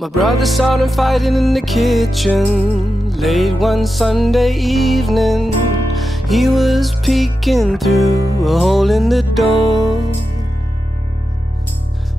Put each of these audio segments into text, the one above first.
My brother saw them fighting in the kitchen late one Sunday evening. He was peeking through a hole in the door.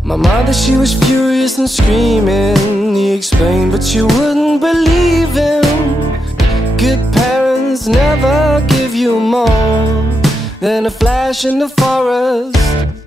My mother, she was furious and screaming. He explained, but you wouldn't believe him. Good parents never give you more than a flash in the forest.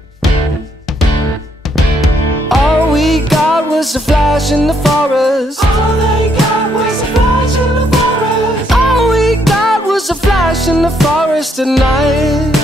Was a flash in the forest. All they got was a flash in the forest. All we got was a flash in the forest tonight.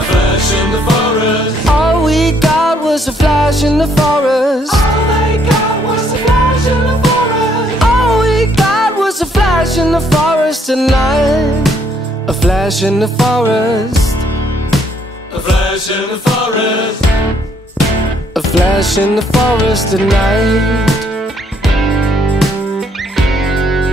A flash in the forest. All we got was a flash in the forest. All they got was a flash in the forest. All we got was a flash in the forest tonight. A flash in the forest. A flash in the forest flash in the forest at night.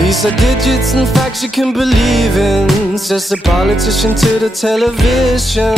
These are digits and facts you can believe in. Says the politician to the television.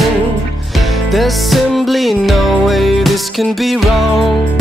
There's simply no way this can be wrong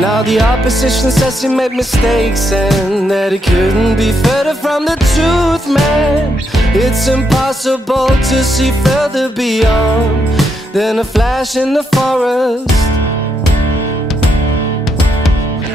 now the opposition says he made mistakes and that he couldn't be further from the truth, man. It's impossible to see further beyond than a flash in the forest.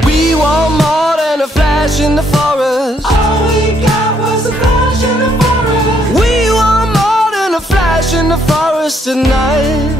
We want more than a flash in the forest. All we got was a flash in the forest. We want more than a flash in the forest tonight.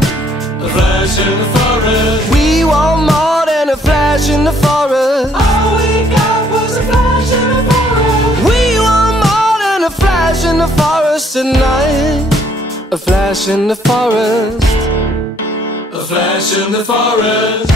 A flash in the forest. We want more than a flash in the forest. All we got was a flash in the forest. We want more than a flash in the forest tonight. A flash in the forest. A flash in the forest.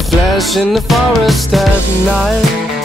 A flash in the forest at night.